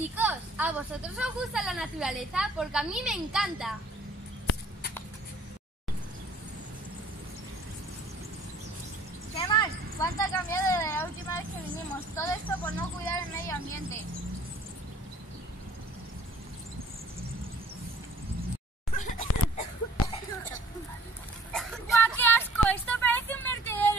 Chicos, ¿a vosotros os gusta la naturaleza? Porque a mí me encanta.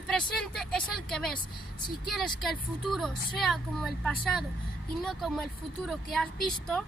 El presente es el que ves. Si quieres que el futuro sea como el pasado y no como el futuro que has visto,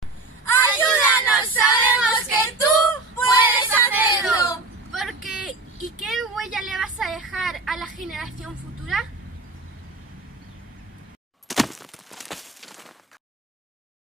¡Ayúdanos! ¡Sabemos que tú puedes hacerlo! Porque, ¿y qué huella le vas a dejar a la generación futura?